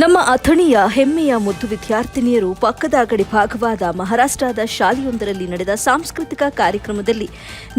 ನಮ್ಮ ಅಥಣಿಯ ಹೆಮ್ಮೆಯ ಮುದ್ದು ವಿದ್ಯಾರ್ಥಿನಿಯರು ಪಕ್ಕದ ಗಡಿ ಭಾಗವಾದ ಮಹಾರಾಷ್ಟ್ರದ ಶಾಲೆಯೊಂದರಲ್ಲಿ ನಡೆದ ಸಾಂಸ್ಕೃತಿಕ ಕಾರ್ಯಕ್ರಮದಲ್ಲಿ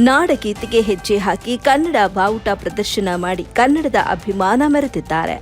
ನಾಡಗೀತೆಗೆ ಹೆಜ್ಜೆ ಹಾಕಿ ಕನ್ನಡ ಬಾವುಟ ಪ್ರದರ್ಶನ ಮಾಡಿ ಕನ್ನಡದ ಅಭಿಮಾನ ಮೆರೆದಿದ್ದಾರೆ.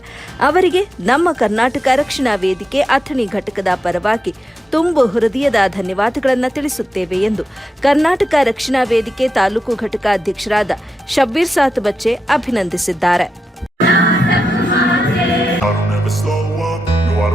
ಅವರಿಗೆ ನಮ್ಮ ಕರ್ನಾಟಕ ರಕ್ಷಣಾ ವೇದಿಕೆ ಅಥಣಿ ಘಟಕದ ಪರವಾಗಿ ತುಂಬು ಹೃದಯದ ಧನ್ಯವಾದಗಳನ್ನು ತಿಳಿಸುತ್ತೇವೆ ಎಂದು ಕರ್ನಾಟಕ ರಕ್ಷಣಾ ವೇದಿಕೆ ತಾಲೂಕು ಘಟಕ ಅಧ್ಯಕ್ಷರಾದ ಶಬ್ಬೀರ್ ಸಾತ್ ಬಚ್ಚೆ ಅಭಿನಂದಿಸಿದ್ದಾರೆ.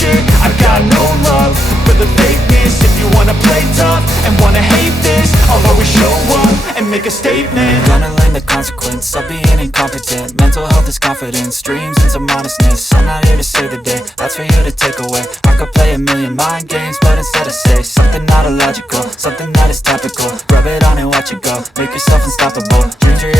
shit. I got no love for the fakeness. If you wanna play tough and wanna hate this I'll always show up and make a statement. Gonna learn the consequence of being incompetent. Mental health is confidence, dreams and some honestness I'm not here to save the day, that's for you to take away. I could play a million mind games, instead I say Something not illogical, something that is topical. Rub it on and watch it go, make yourself unstoppable. Dreams are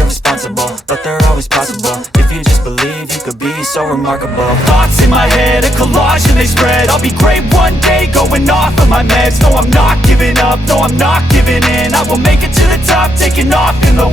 irresponsible, but they're always possible. If you just believe, you could be so remarkable. Thoughts in my head, a collage and they spread. I'll be great one day, going off of my meds. No, I'm not giving up, no, I'm not giving in. I will make it to the top, taking off in the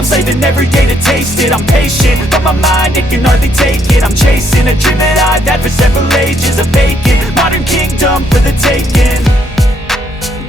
I'm saving every day to taste it. I'm patient, but my mind, it can hardly take it. I'm chasing a dream that I've had for several ages A vacant, modern kingdom for the taking.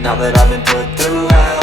Now that I've been put through hell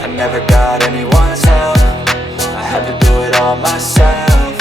I never got anyone's help. I had to do it all myself.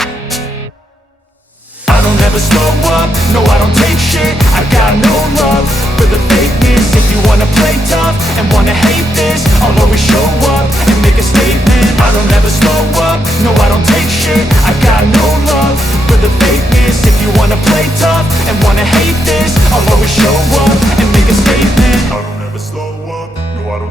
I don't ever slow up, no I don't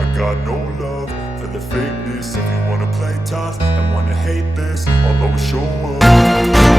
I got no love for the fakeness. If you wanna play tough and wanna hate this I'll always show up.